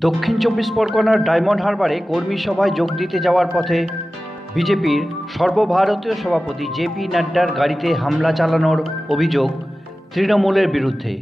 দক্ষিণ চব্বিশ পরগনার ডায়মন্ড হারবারে কর্মী সভায় যোগ দিতে যাওয়ার পথে বিজেপির সর্বভারতীয় সভাপতি জেপি নাড্ডার গাড়িতে হামলা চালানোর অভিযোগ তৃণমূলের বিরুদ্ধে।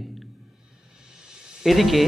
এদিকে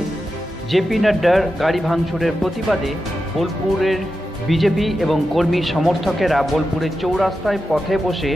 জেপি নাড্ডার গাড়ি ভাঙচুরের প্রতিবাদে বোলপুরের বিজেপি এবং কর্মী সমর্থকেরা বোলপুরের চৌরাস্তায় পথে বসে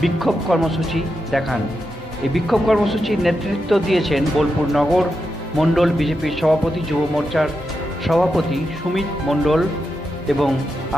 বিক্ষোভ কর্মসূচি দেখান। এই বিক্ষোভ কর্মসূচির নেতৃত্ব দিয়েছেন বোলপুর নগর মণ্ডল বিজেপির সভাপতি যুব মোর্চার সভাপতি সুমিত মণ্ডল এবং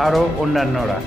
আরও অন্যান্যরা।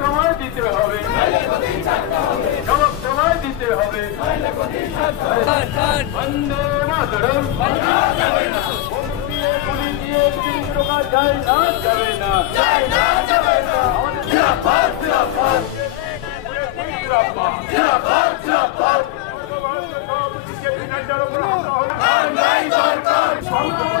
সরকার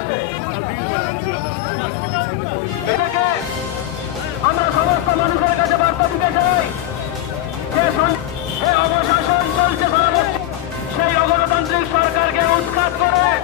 buscar Toré.